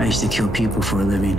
I used to kill people for a living.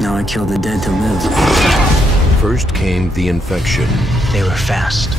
Now I kill the dead to live. First came the infection. They were fast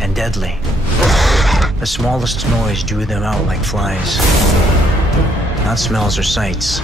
and deadly. The smallest noise drew them out like flies. Not smells or sights.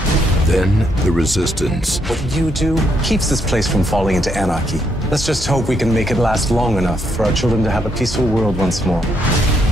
Then the resistance. What you do keeps this place from falling into anarchy. Let's just hope we can make it last long enough for our children to have a peaceful world once more.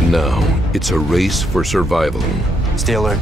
Now it's a race for survival. Stay alert.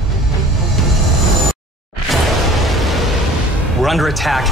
We're under attack.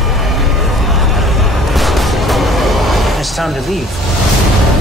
It's time to leave.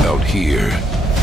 Out here,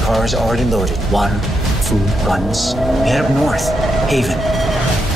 Cars already loaded. Water, food, guns. Head up north. Haven.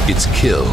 it's kill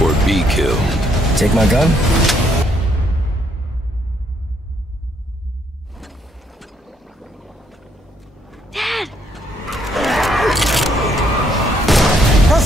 or be killed. Take my gun.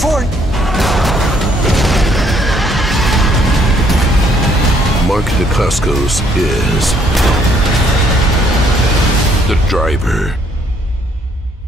For it! Mark Dacascos is the driver.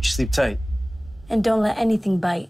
You sleep tight. And don't let anything bite.